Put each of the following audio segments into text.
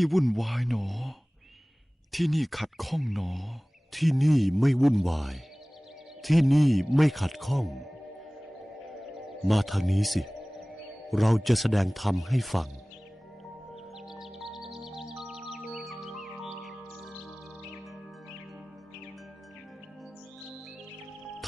นี่วุ่นวายหนอ ที่นี่ขัดข้องหนอ ที่นี่ไม่วุ่นวาย ที่นี่ไม่ขัดข้อง มาทางนี้สิ เราจะแสดงธรรมให้ฟัง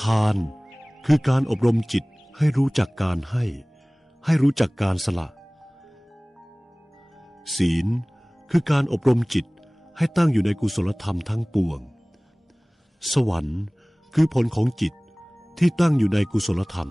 ทานคือการอบรมจิตให้รู้จักการให้ ให้รู้จักการสละ ศีล คือการอบรมจิตให้ตั้งอยู่ในกุศลธรรมทั้งปวง สวรรค์คือผลของจิตที่ตั้งอยู่ในกุศลธรรม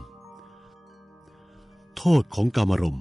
โทษของกามรม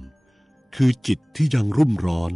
คือจิตที่ยังรุ่มร้อน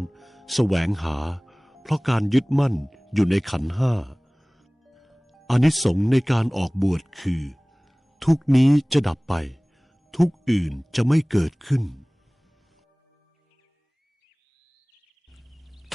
แสวงหา เพราะการยึดมั่นอยู่ในขันห้าอานิสงส์ในการออกบวชคือ ทุกนี้จะดับไป ทุกอื่นจะไม่เกิดขึ้น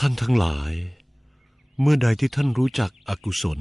ท่านทั้งหลาย เมื่อใดที่ท่านรู้จักอกุศล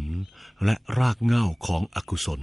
และรากเหง้าของอกุศล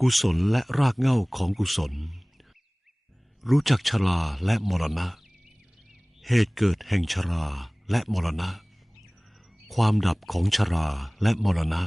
กุศลและรากเหง้าของกุศล รู้จักชราและมรณะ เหตุเกิดแห่งชราและมรณะ ความดับของชราและมรณะ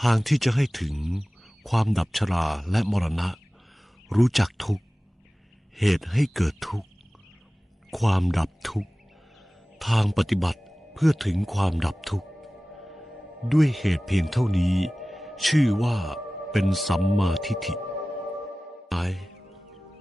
ทางที่จะให้ถึงความดับชราและมรณะ รู้จักทุกเหตุให้เกิดทุกความดับทุก ทางปฏิบัติเพื่อถึงความดับทุกข์ ด้วยเหตุเพียงเท่านี้ ชื่อว่าเป็นสัมมาทิฏฐิไอ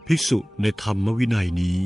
ภิกษุในธรรมวินัยนี้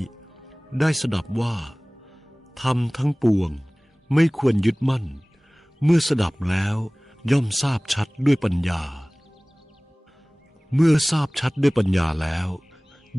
ได้สดับว่า ธรรมทั้งปวงไม่ควรยึดมั่น เมื่อสดับแล้วย่อมทราบชัดด้วยปัญญา เมื่อทราบชัดด้วยปัญญาแล้ว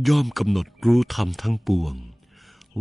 ย่อมกำหนดรู้ธรรมทั้งปวง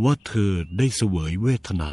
ว่าเธอได้เสวยเวทนา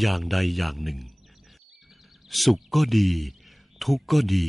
อย่างใดอย่างหนึ่ง สุขก็ดี ทุกข์ก็ดี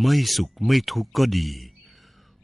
ไม่สุขไม่ทุกข์ก็ดี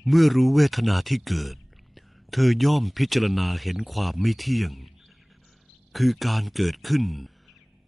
เมื่อรู้เวทนาที่เกิด เธอย่อมพิจารณาเห็นความไม่เที่ยง คือการเกิดขึ้น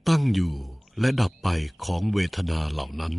ตั้งอยู่และดับไปของเวทนาเหล่านั้น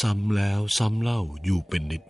ซ้ำแล้วซ้ำเล่าอยู่เป็นนิด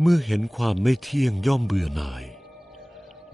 เมื่อเห็นความไม่เที่ยงย่อมเบื่อหน่าย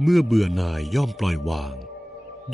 เมื่อเบื่อหน่ายย่อมปล่อยวาง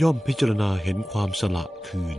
ย่อมพิจารณาเห็นความสละคืน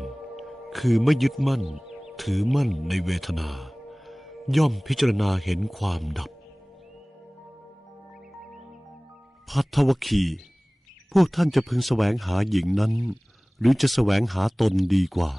คือไม่ยึดมั่น ถือมั่นในเวทนา ย่อมพิจารณาเห็นความดับ พัทธวคีพวกท่านจะพึงแสวงหาหญิงนั้น หรือจะแสวงหาตนดีกว่า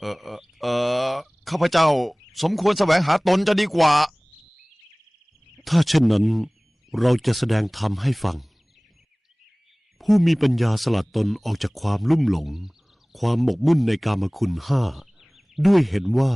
เออเออเออข้าพเจ้าสมควรแสวงหาตนจะดีกว่า ถ้าเช่นนั้น เราจะแสดงธรรมให้ฟัง ผู้มีปัญญาสลัดตนออกจากความลุ่มหลง ความหมกมุ่นในกามคุณห้า ด้วยเห็นว่า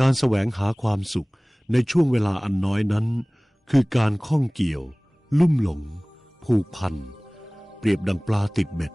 การแสวงหาความสุขในช่วงเวลาอันน้อยนั้น คือการข้องเกี่ยว ลุ่มหลง ผูกพัน เปรียบดังปลาติดเบ็ด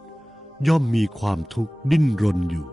ย่อมมีความทุกข์ดิ้นรนอยู่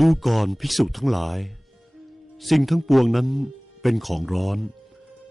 ดูก่อนภิกษุทั้งหลาย สิ่งทั้งปวงนั้นเป็นของร้อน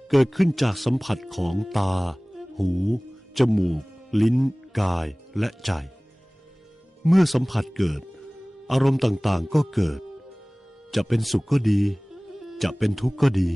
เกิดขึ้นจากสัมผัสของตา หู จมูก ลิ้น กายและใจ เมื่อสัมผัสเกิด อารมณ์ต่างๆก็เกิด จะเป็นสุขก็ดี จะเป็นทุกข์ก็ดี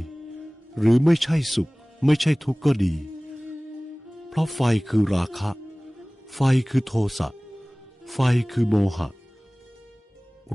หรือไม่ใช่สุขไม่ใช่ทุกข์ก็ดี เพราะไฟคือราคะ ไฟคือโทสะ ไฟคือโมหะ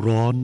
ร้อน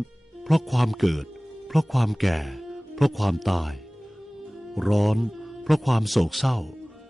เพราะความเกิด เพราะความแก่ เพราะความตาย ร้อน เพราะความโศกเศร้า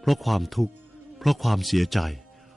เพราะความทุกข์ เพราะความเสียใจ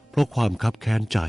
เพราะความคับแค้นใจ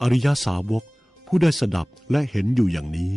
อริยสาวกผู้ได้สดับและเห็นอยู่อย่างนี้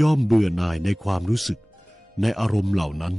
ย่อมเบื่อหน่ายในความรู้สึก ในอารมณ์เหล่านั้น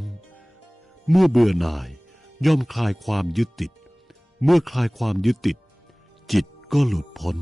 เมื่อเบื่อหน่ายย่อมคลายความยึดติด เมื่อคลายความยึดติด จิตก็หลุดพ้น